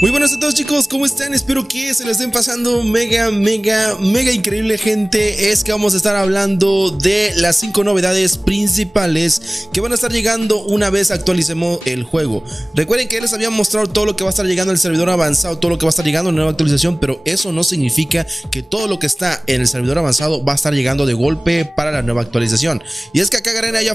Muy buenos a todos chicos, ¿cómo están? Espero que se lo estén pasando mega, mega, mega increíble gente. Es que vamos a estar hablando de las 5 novedades principales que van a estar llegando una vez actualicemos el juego. Recuerden que les había mostrado todo lo que va a estar llegando al servidor avanzado, todo lo que va a estar llegando en la nueva actualización Pero eso no significa que todo lo que está en el servidor avanzado va a estar llegando de golpe para la nueva actualización. Y es que acá Garena ya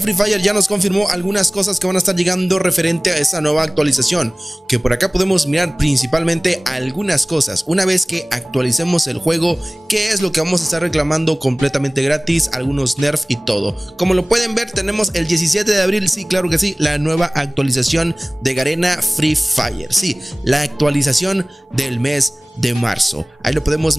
Free Fire ya nos confirmó algunas cosas que van a estar llegando referente a esa nueva actualización Que por acá podemos mirar principalmente algunas cosas. Una vez que actualicemos el juego, qué es lo que vamos a estar reclamando completamente gratis, algunos nerf y todo. Como lo pueden ver, tenemos el 17 de abril, sí, claro que sí, la nueva actualización de Garena Free Fire. Sí, la actualización del mes de marzo. Ahí lo podemos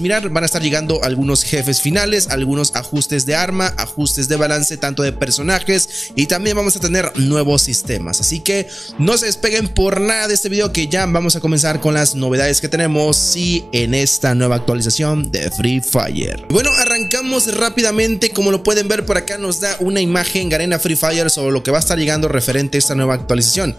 mirar, van a estar llegando algunos jefes finales, algunos ajustes de arma, ajustes de balance tanto de personajes y también vamos a tener nuevos sistemas. Así que no se despeguen por nada de este video que ya vamos a comenzar con las novedades que tenemos y en esta nueva actualización de Free Fire. Bueno, arrancamos rápidamente, como lo pueden ver por acá nos da una imagen Garena Free Fire sobre lo que va a estar llegando referente a esta nueva actualización.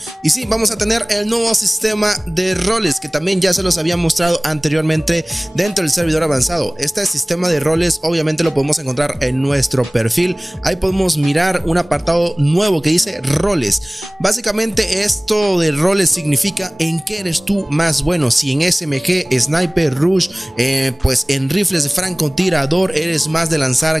Y sí, vamos a tener el nuevo sistema de roles que también ya se los había mostrado anteriormente dentro del servidor avanzado. Este sistema de roles obviamente lo podemos encontrar en nuestro perfil. Ahí podemos mirar un apartado nuevo que dice roles. Básicamente esto de roles significa en qué eres tú más bueno. Si en SMG, Sniper, Rush, eh, pues en rifles francotirador eres más de lanzar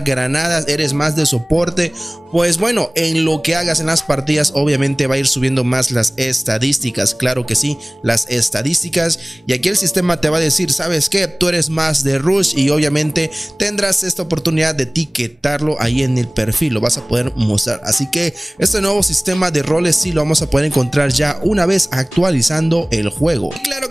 granadas, eres más de soporte. Pues bueno, en lo que hagas en las partidas obviamente va a ir subiendo más las estadísticas. Claro que sí, las estadísticas. Y aquí el sistema te va a decir ¿sabes que Tú eres más de Rush y obviamente tendrás esta oportunidad de etiquetarlo ahí en el perfil, lo vas a poder mostrar. Así que este nuevo sistema de roles sí lo vamos a poder encontrar ya una vez actualizando el juego. Y claro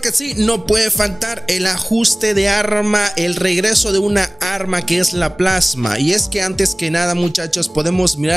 que sí, no puede faltar el ajuste de arma, el regreso de una arma que es la plasma. Y es que antes que nada muchachos podemos mirar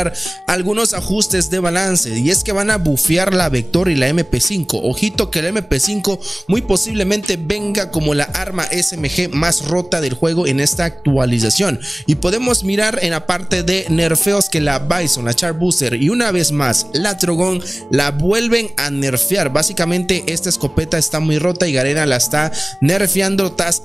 algunos ajustes de balance y es que van a bufear la Vector y la MP5. Ojito que la MP5 muy posiblemente venga como la arma SMG más rota del juego en esta actualización. Y podemos mirar en la parte de nerfeos que la Bison, la Char Booster y una vez más la Trogon la vuelven a nerfear. Básicamente esta escopeta está muy rota y Garena la está nerfeando tras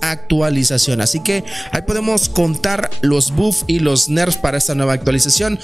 actualización. Así que ahí podemos contar los buffs y los nerfs para esta nueva actualización.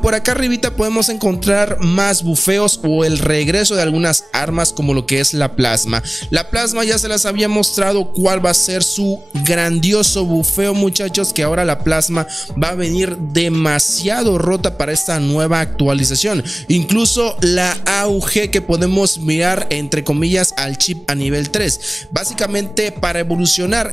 Por acá arribita podemos encontrar más bufeos o el regreso de algunas armas como lo que es la plasma. La plasma ya se las había mostrado cuál va a ser su grandioso bufeo muchachos que ahora la plasma va a venir demasiado rota para esta nueva actualización incluso la AUG que podemos mirar entre comillas al chip a nivel 3 básicamente para evolucionar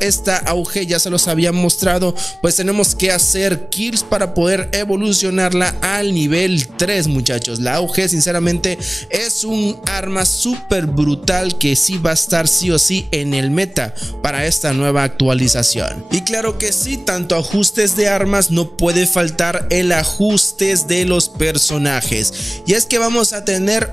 esta AUG ya se los había mostrado pues tenemos que hacer kills para poder evolucionarla al nivel 3 muchachos la AUG sinceramente es un arma súper brutal que sí va a estar sí o sí en el meta para esta nueva actualización. Y claro que sí, tanto ajustes de armas no puede faltar el ajustes de los personajes. Y es que vamos a tener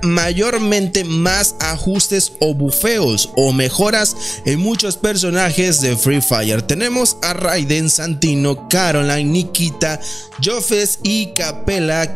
mayormente más ajustes o bufeos o mejoras en muchos personajes de Free Fire. Tenemos a Raiden, Santino, Caroline, Nikita, Joffes y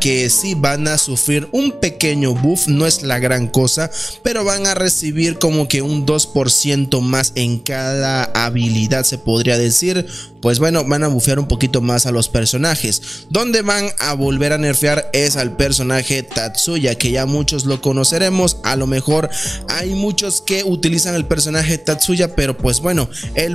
Que sí van a sufrir un pequeño buff, no es la gran cosa, pero van a recibir como que un 2% más en cada habilidad se podría decir pues bueno, van a bufear un poquito más a los personajes. Donde van a volver a nerfear es al personaje Tatsuya, que ya muchos lo conoceremos. A lo mejor hay muchos que utilizan el personaje Tatsuya, pero pues bueno, el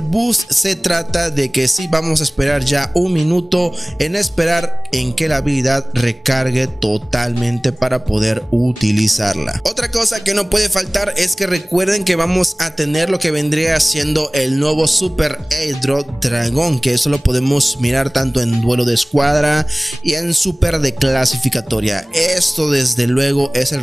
boost se trata de que sí vamos a esperar ya un minuto en esperar en que la habilidad recargue totalmente para poder utilizarla. Otra cosa que no puede faltar es que recuerden que vamos a tener lo que vendría siendo el nuevo Super Airdrop Dragon que eso lo podemos mirar tanto en duelo de escuadra y en super de clasificatoria. Esto desde luego es el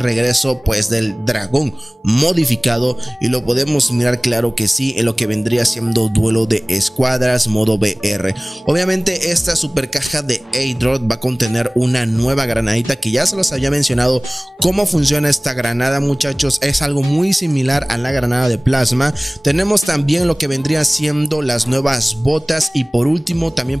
regreso pues del dragón modificado y lo podemos mirar claro que sí en lo que vendría siendo duelo de escuadras modo BR. Obviamente esta super caja de a va a contener una nueva granadita que ya se los había mencionado cómo funciona esta granada muchachos. Es algo muy similar a la granada de plasma. Tenemos también lo que vendría siendo las nuevas botas y por último también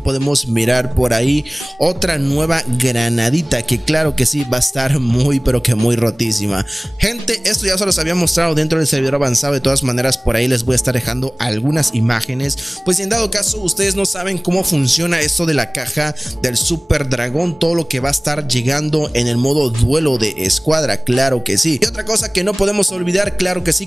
podemos mirar por ahí otra nueva granadita que claro que sí va a estar muy pero que muy rotísima. Gente, esto ya se los había mostrado dentro del servidor avanzado. De todas maneras, por ahí les voy a estar dejando algunas imágenes. Pues en dado caso ustedes no saben cómo funciona esto de la caja del Super Dragón, todo lo que va estar llegando en el modo duelo de escuadra, claro que sí. Y otra cosa que no podemos olvidar, claro que sí,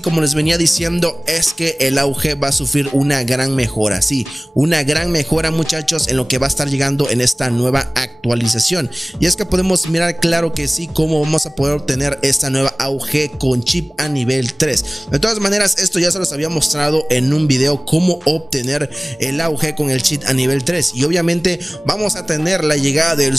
como les venía diciendo, es que el auge va a sufrir una gran mejora. Sí, una gran mejora, muchachos, en lo que va a estar llegando en esta nueva actualización. Y es que podemos mirar, claro que sí, cómo vamos a poder obtener esta nueva auge con chip a nivel 3. De todas maneras, esto ya se los había mostrado en un video cómo obtener el auge con el chip a nivel 3. Y obviamente vamos a tener la llegada del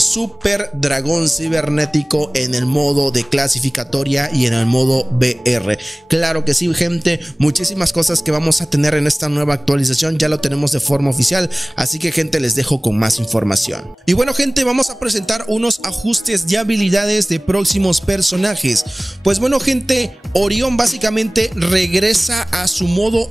super dragón cibernético en el modo de clasificatoria y en el modo BR. Claro que sí, gente, muchísimas cosas que vamos a tener en esta nueva actualización ya lo tenemos de forma oficial, así que gente les dejo con más información. Y bueno gente, vamos a presentar unos ajustes de habilidades de próximos personajes. Pues bueno gente, Orión básicamente regresa a su modo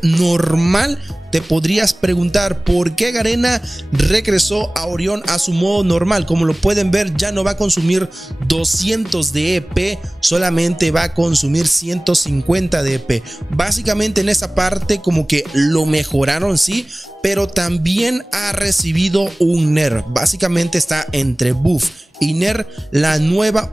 normal te podrías preguntar por qué Garena regresó a Orión a su modo normal. Como lo pueden ver, ya no va a consumir 200 de EP, solamente va a consumir 150 de EP. Básicamente en esa parte como que lo mejoraron, sí, pero también ha recibido un nerf. Básicamente está entre buff y NER la nueva,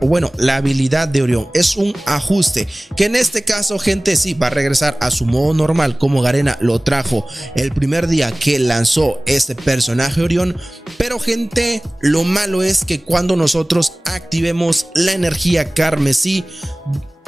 bueno, la habilidad de Orión. Es un ajuste que en este caso, gente, sí va a regresar a su modo normal como Garena lo trajo el primer día que lanzó este personaje Orión. Pero, gente, lo malo es que cuando nosotros activemos la energía carmesí,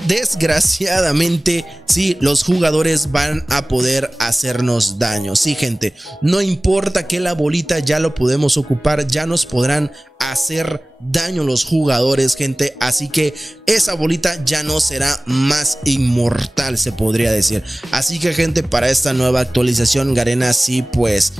desgraciadamente, sí, los jugadores van a poder hacernos daño. Sí, gente, no importa que la bolita ya lo podemos ocupar, ya nos podrán hacer daño los jugadores, gente. Así que esa bolita ya no será más inmortal, se podría decir. Así que, gente, para esta nueva actualización, Garena sí, pues,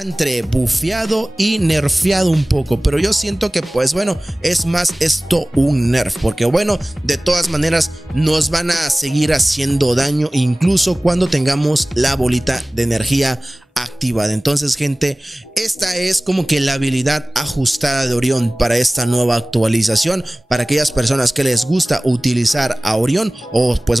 entre bufeado y nerfeado un poco. Pero yo siento que, pues, bueno, es más esto un nerf. Porque, bueno, de todas maneras, nos van a seguir haciendo daño, incluso cuando tengamos la bolita de energía activada. Entonces, gente, esta es como que la habilidad ajustada de Orión para esta nueva actualización. Para aquellas personas que les gusta utilizar a Orión o pues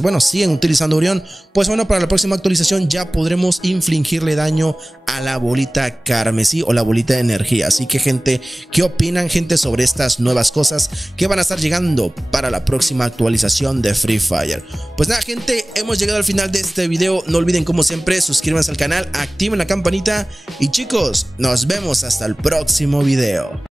bueno, siguen utilizando Orión, pues bueno, para la próxima actualización ya podremos infligirle daño a la bolita carmesí o la bolita de energía. Así que gente, ¿qué opinan gente sobre estas nuevas cosas que van a estar llegando para la próxima actualización de Free Fire? Pues nada gente, hemos llegado al final de este video. No olviden como siempre suscríbanse al canal, activen la campanita y chicos, nos vemos hasta el próximo video.